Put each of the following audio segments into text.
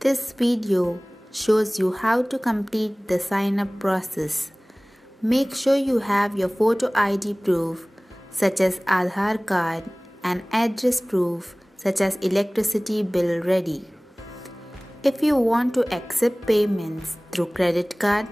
This video shows you how to complete the sign up process. Make sure you have your photo ID proof such as Aadhaar card and address proof such as electricity bill ready. If you want to accept payments through credit card,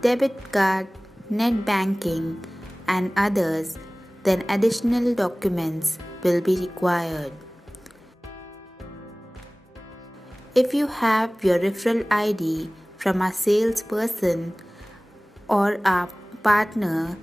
debit card, net banking and others, then additional documents will be required. If you have your referral ID from a salesperson or a partner,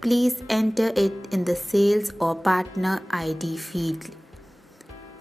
please enter it in the sales or partner ID field.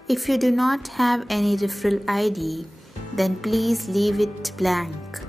If you do not have any referral ID, then please leave it blank.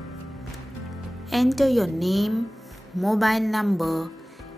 Enter your name, mobile number,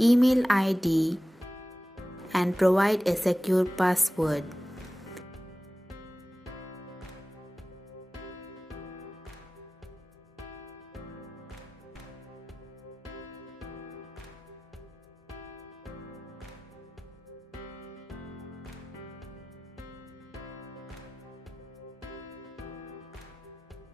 email ID, and provide a secure password.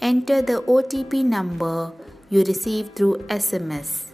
Enter the OTP number you receive through SMS.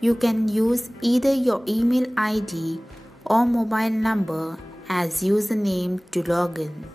You can use either your email ID or mobile number as username to log in.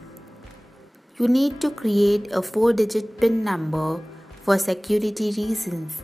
You need to create a 4 digit PIN number for security reasons.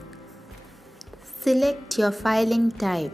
Select your filing type.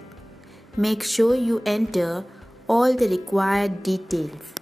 Make sure you enter all the required details.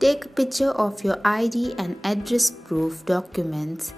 Take a picture of your ID and address proof documents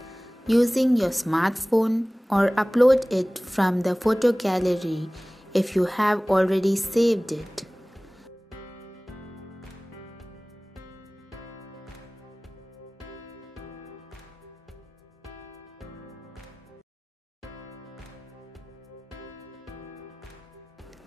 using your smartphone or upload it from the photo gallery if you have already saved it.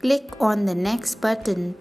Click on the next button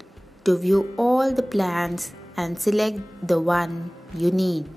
to view all the plans and select the one you need.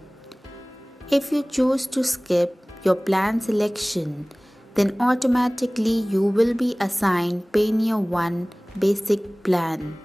If you choose to skip your plan selection, then automatically you will be assigned Paynear 1 basic plan.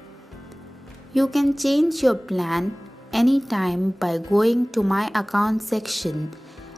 You can change your plan anytime by going to my account section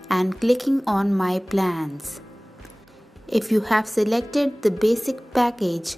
and clicking on my plans. If you have selected the basic package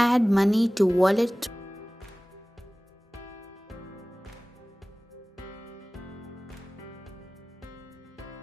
add money to wallet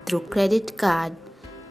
through credit card,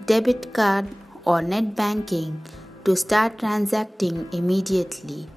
debit card or net banking to start transacting immediately.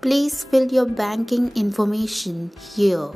Please fill your banking information here.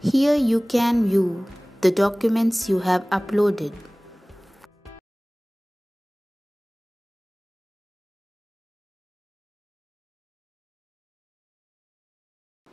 Here you can view the documents you have uploaded.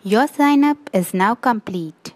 Your sign up is now complete.